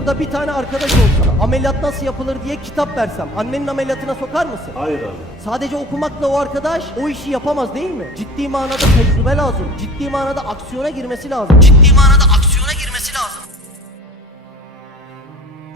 şurada bir tane arkadaş olsa ameliyat nasıl yapılır diye kitap versem annenin ameliyatına sokar mısın? Hayır abi. Sadece okumakla o arkadaş o işi yapamaz değil mi? Ciddi manada tecrübe lazım. Ciddi manada aksiyona girmesi lazım. Ciddi manada aksiyona girmesi lazım.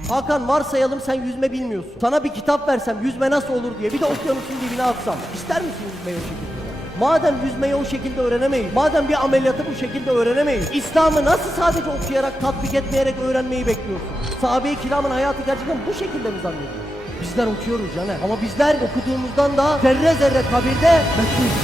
Hakan varsayalım sen yüzme bilmiyorsun. Sana bir kitap versem yüzme nasıl olur diye bir de okyanusun dibine atsam. İster misin yüzmeyi o şekilde? Madem yüzmeyi o şekilde öğrenemeyiz, madem bir ameliyatı bu şekilde öğrenemeyiz, İslam'ı nasıl sadece okuyarak, tatbik etmeyerek öğrenmeyi bekliyorsun? Sahabe-i kiramın hayatı gerçekten bu şekilde mi zannediyorsun? Bizler okuyoruz Caner ama bizler okuduğumuzdan da zerre zerre kabirde mesulüz.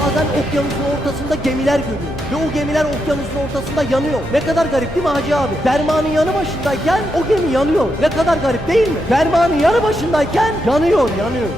Bazen okyanusun ortasında gemiler görüyor. Ve o gemiler okyanusun ortasında yanıyor. Ne kadar garip değil mi Hacı abi? Dermanın yanı başındayken o gemi yanıyor. Ne kadar garip değil mi? Dermanın yanı başındayken yanıyor, yanıyor.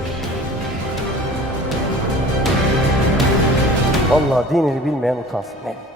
Vallahi dinini bilmeyen utansın. Ne?